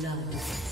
Blood.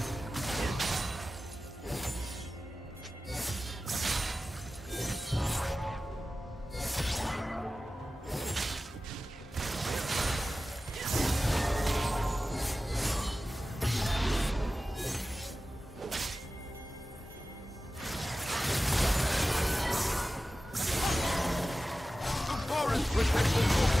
Forest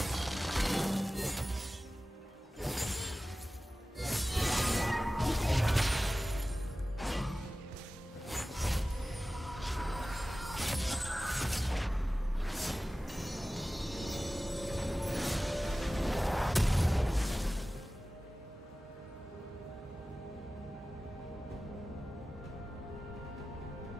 Let's go.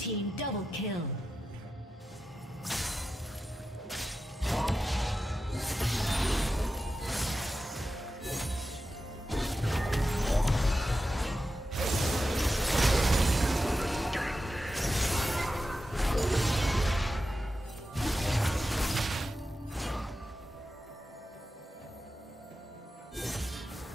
Team double kill.